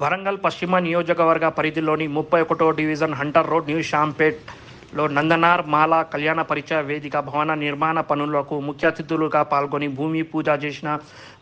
వరంగల్ పశ్చిమ నియోజకవర్గ పరిధిలోని ముప్పై ఒకటో డివిజన్ హంటర్ రోడ్ న్యూ షాంపేట్లో నందనార్ మాల కళ్యాణ పరిచయ వేదిక భవన నిర్మాణ పనులకు ముఖ్య అతిథులుగా పాల్గొని భూమి పూజ చేసిన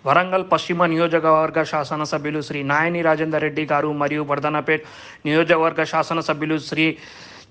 వరంగల్ పశ్చిమ నియోజకవర్గ శాసనసభ్యులు శ్రీ నాయని రాజేందర్ రెడ్డి గారు మరియు వర్ధనపేట్ నియోజకవర్గ శాసనసభ్యులు శ్రీ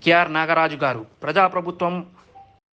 కెఆర్ నాగరాజు గారు. ప్రజాప్రభుత్వం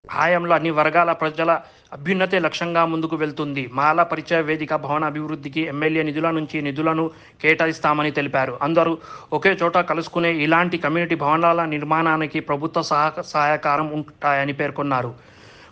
హాయంలో అన్ని వర్గాల ప్రజల అభ్యున్నతే లక్ష్యంగా ముందుకు వెళ్తుంది. మాల పరిచయ వేదిక భవన అభివృద్ధికి ఎమ్మెల్యే నిధుల నుంచి నిధులను కేటాయిస్తామని తెలిపారు. అందరూ ఒకే చోట కలుసుకునే ఇలాంటి కమ్యూనిటీ భవనాల నిర్మాణానికి ప్రభుత్వ సహ సహకారం ఉంటాయని పేర్కొన్నారు.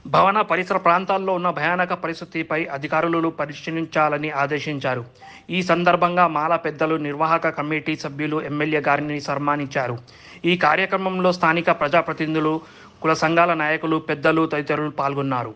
భవన పరిసర ప్రాంతాల్లో ఉన్న భయానక పరిస్థితిపై అధికారులు పరిశీలించాలని ఆదేశించారు. ఈ సందర్భంగా మాల పెద్దలు నిర్వాహక కమిటీ సభ్యులు ఎమ్మెల్యే గారిని సన్మానించారు. ఈ కార్యక్రమంలో స్థానిక ప్రజాప్రతినిధులు కుల సంఘాల నాయకులు పెద్దలు తదితరులు పాల్గొన్నారు.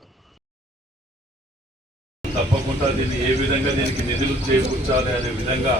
తప్పకుండా దీన్ని ఏ విధంగా దీనికి నిధులు చేకూర్చాలి అనే విధంగా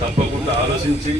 తప్పకుండా ఆలోచించి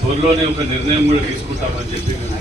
త్వరలోనే ఒక నిర్ణయం కూడా తీసుకుంటామని చెప్పి మేము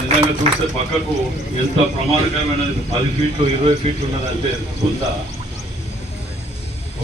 నిజంగా చూస్తే పక్కకు ఎంత ప్రమాదకరమైనది పది ఫీట్లు ఇరవై ఫీట్లు ఉన్నదంటే కొంత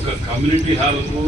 ఒక కమ్యూనిటీ హాల్కు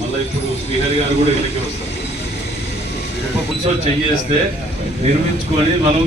మళ్ళీ ఇప్పుడు శ్రీహరి గారు కూడా ఇక్కడికి వస్తారు. ఒక చెయ్యేస్తే నిర్మించుకొని మనం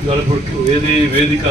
ఇవాళ ఇప్పుడు ఏది వేదిక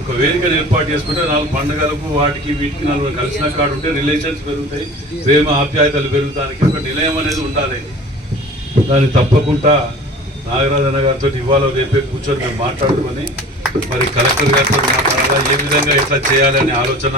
ఒక వేదికను ఏర్పాటు చేసుకుంటే నాలుగు పండుగలకు వాటికి వీటికి నాలుగు కలిసిన కాడు ఉంటే రిలేషన్స్ పెరుగుతాయి ప్రేమ ఆప్యాయతలు పెరుగుతానికి ఒక నిలయం అనేది ఉండాలి. దాన్ని తప్పకుండా నాగరాజన్న గారితో ఇవాళ రేపే కూర్చొని మేము మాట్లాడుకొని మరి కలెక్టర్ గారితో మాట్లాడాలా ఏ విధంగా ఎట్లా చేయాలి అనే ఆలోచన.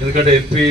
ఎందుకంటే ఎంపీ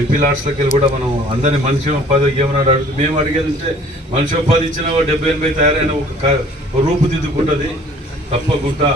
ఎంపీ లాట్స్లోకి వెళ్ళి కూడా మనం అందరినీ మనిషి ఉపాధి ఏమన్నాడు అడుగుతుంది మేము అడిగేది ఉంటే మనిషి ఉపాధి ఇచ్చిన డెబ్బై ఎనభై తయారైన ఒక రూపుదిద్దుకుంటుంది తప్పకుండా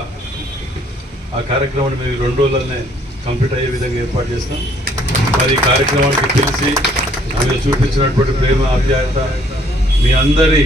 ఆ కార్యక్రమాన్ని మేము రెండు రోజులనే కంప్లీట్ అయ్యే విధంగా ఏర్పాటు చేస్తాం. మరి ఈ కార్యక్రమానికి పిలిచి మీరు చూపించినటువంటి ప్రేమ ఆప్యాయత మీ అందరి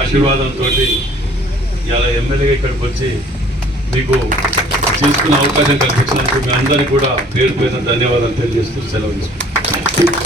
ఆశీర్వాదంతో ఇలా ఎమ్మెల్యేగా ఇక్కడికి వచ్చి మీకు తీసుకునే అవకాశం కల్పించినందుకు మీ అందరికీ కూడా పేరు పేరున ధన్యవాదాలు తెలియజేస్తూ సెలవు తీసుకుంటాం